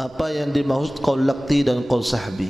apa yang dimaksud qaul laqti dan qaul sahbi?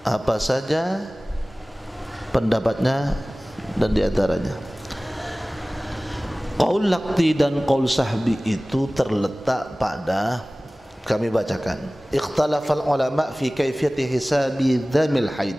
Apa saja pendapatnya dan diantaranya qaul laqti dan qaul sahbi itu terletak pada kami bacakan ikhtalafal ulama fi kaifiyati hisabi dhamil haid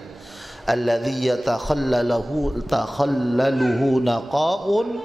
alladhi yatakhallaluhu takhallaluhu naqaun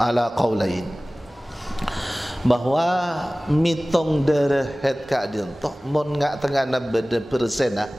ala qaulain bahawa mitong dereh het ka din mon ngak tengah na bede persen nah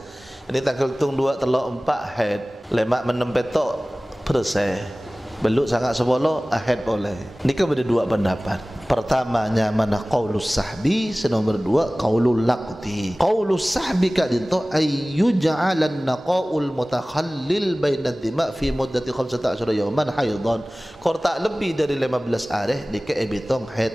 ini tanggal tung dua telok empat het lemak menem petok persen beluk sangat sebolo ahead boleh. Ini kan ada dua pendapat. Pertamanya mana qaulus sahbi senomor dua qaulul laqti. Qaulus sahbi ka dinto ay yuj'alan naqaul mutakhallil baina dima fi muddati 15 yawman haidan kor tak lebih dari 15 hari dike ebitong haid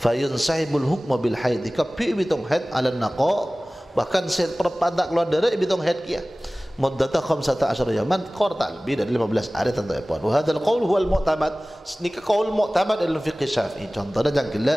fayun sahibul hukm bil haid ka pi ebitong haid ala naqa bahkan set perpadak keluar darah ebitong haid kia muddata khamsata asyara yaman tak lebih dari 15 hari tentu puan wa hadzal qaul huwa al mu'tamad ni ka qaul mu'tamad dalam fiqh syafi'i contohnya jangan kala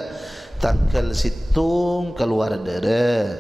tanggal situng keluar darah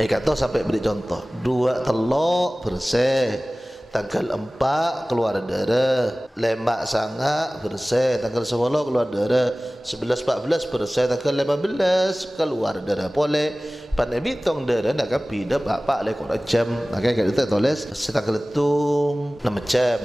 eh kata sampai beri contoh dua telok bersih tanggal empat keluar darah lemak sangat bersih. Tanggal sepuluh keluar darah sebelas empat belas bersih. Tanggal lima belas keluar darah boleh. Pandai bitong darah nak kapi dah pak pak lekor jam. Makanya kat kita tulis setanggal letung enam jam.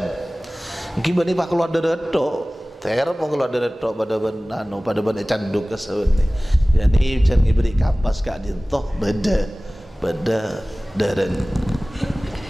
Bani pak keluar darah tok. Ter pun keluar darah tok pada ben anu pada ben canduk ke ni. Jadi macam ni beri kapas kat dia. Toh beda beda darah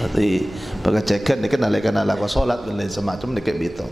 Nanti pengecekan ni kan alaikan ala kau solat dan lain semacam dekat bitong.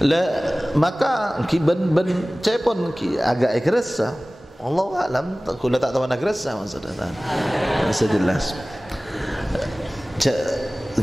Le maka ki ben ben cai pun ki agak ikhlas Allah alam kula tak tahu nak ikhlas maksudnya kan. Masa jelas. Cak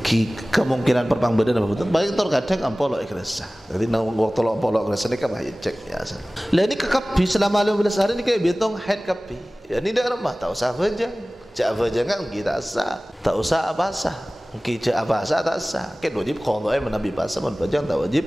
ki kemungkinan perpang badan apa betul baik tor kadang ampol ikhlas. Jadi nang waktu lo ampol ikhlas ni kan baik cek biasa. Le ni kekapi selama 15 hari ni kayak bitong head kapi. Ya ni dah rumah tak usah kerja. Cak apa jangan kita sah. Tak usah apa sah. Kita apa sah tak sah. Kan wajib kalau eh menabi bahasa mun bajang tak wajib.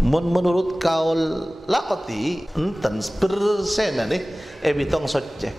Mun menurut kaul laqati enten persen ni eh bitong socek.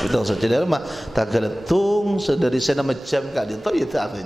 Bitong socek dari rumah. Tak geletung sedari sana macam kak dinto ya tak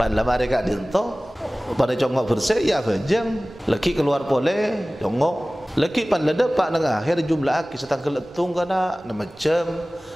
lama hari kak dinto pada congok bersih ya bajang. Laki keluar boleh congok. Laki pan lada pak nang akhir jumlah aki setang geletung kana nama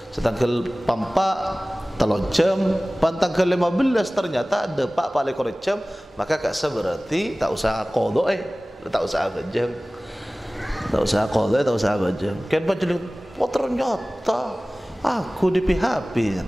jam setanggal pampak jam pantang ke 15 ternyata ada pak paling korek jam maka kak berarti tak usah kodok eh. Tak usah apa jam. Tak usah kodok tak usah apa jam. Kan macam oh ternyata aku di PHP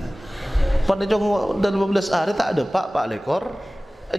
pada jong dan 15 hari tak ada pak pak lekor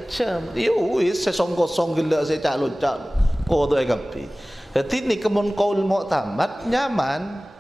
jam yo wis saya song kosong gila saya calon calon kodok eh kapi jadi ni kemun kaul muktamad nyaman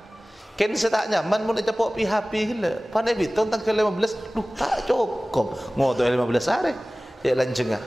Ken saya tak nyaman mau nak capok PHP gila. Pandai bitong tanggal 15, duh tak cukup. Ngotot 15 hari. Ya lanceng ah.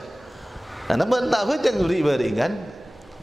Nah, namun tak hujang beri beringan.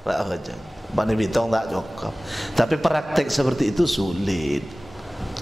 Tak hujang. Pandai bitong tak cukup. Tapi praktek seperti itu sulit.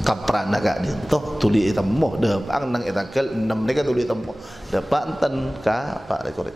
Kapran nak gak dia. Toh tulis itu moh. Dah nang itu kel enam ni kan tulis itu moh. Dah pantan ka pak rekor